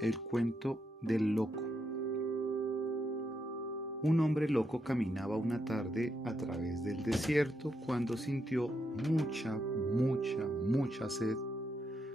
El cuento del loco. Un hombre loco caminaba una tarde a través del desierto cuando sintió mucha, mucha, mucha sed,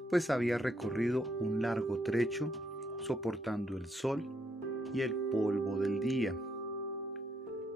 pues había recorrido un largo trecho soportando el sol y el polvo del día.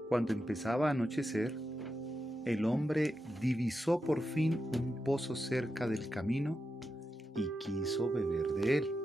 Cuando empezaba a anochecer, el hombre divisó por fin un pozo cerca del camino y quiso beber de él.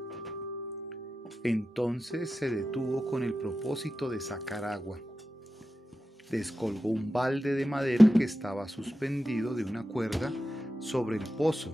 Entonces se detuvo con el propósito de sacar agua. Descolgó un balde de madera que estaba suspendido de una cuerda sobre el pozo,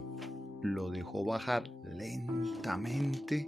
lo dejó bajar lentamente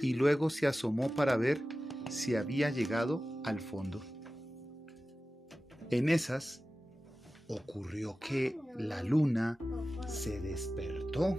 y luego se asomó para ver si había llegado al fondo. En esas ocurrió que la luna se despertó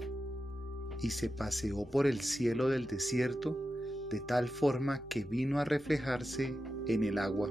y se paseó por el cielo del desierto de tal forma que vino a reflejarse en el agua.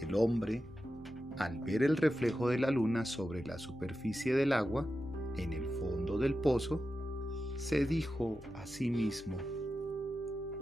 El hombre, al ver el reflejo de la luna sobre la superficie del agua, en el fondo del pozo, se dijo a sí mismo,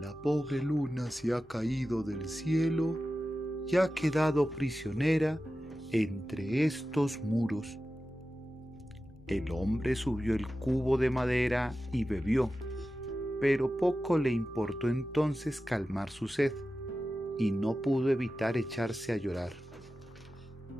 La pobre luna se ha caído del cielo y ha quedado prisionera entre estos muros. El hombre subió el cubo de madera y bebió pero poco le importó entonces calmar su sed y no pudo evitar echarse a llorar.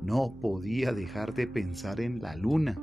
No podía dejar de pensar en la luna.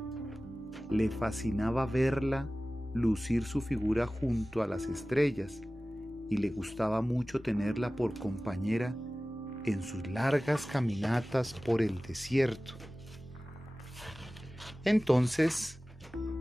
Le fascinaba verla lucir su figura junto a las estrellas y le gustaba mucho tenerla por compañera en sus largas caminatas por el desierto. Entonces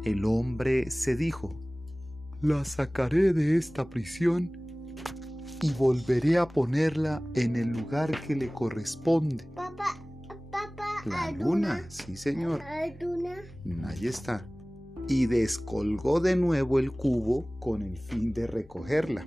el hombre se dijo, la sacaré de esta prisión y volveré a ponerla en el lugar que le corresponde. Papá, papá, La luna, sí señor. Ahí está. Y descolgó de nuevo el cubo con el fin de recogerla.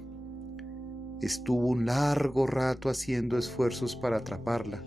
Estuvo un largo rato haciendo esfuerzos para atraparla,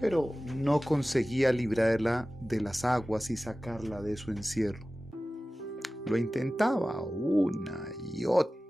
pero no conseguía librarla de las aguas y sacarla de su encierro. Lo intentaba una y otra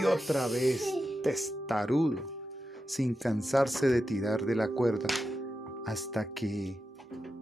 y otra vez, testarudo, sin cansarse de tirar de la cuerda, hasta que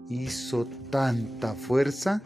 hizo tanta fuerza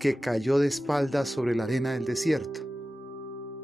que cayó de espaldas sobre la arena del desierto.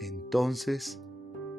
Entonces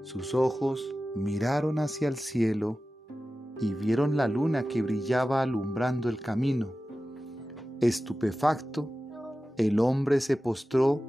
sus ojos miraron hacia el cielo y vieron la luna que brillaba alumbrando el camino. Estupefacto, el hombre se postró,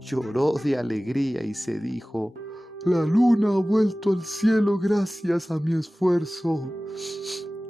lloró de alegría y se dijo, La luna ha vuelto al cielo gracias a mi esfuerzo.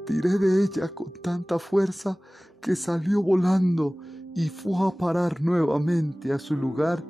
Tiré de ella con tanta fuerza que salió volando y fue a parar nuevamente a su lugar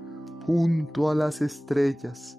junto a las estrellas.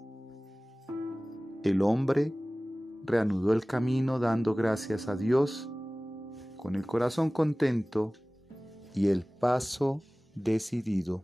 El hombre reanudó el camino dando gracias a Dios, con el corazón contento y el paso decidido.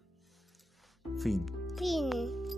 Fin. Fin.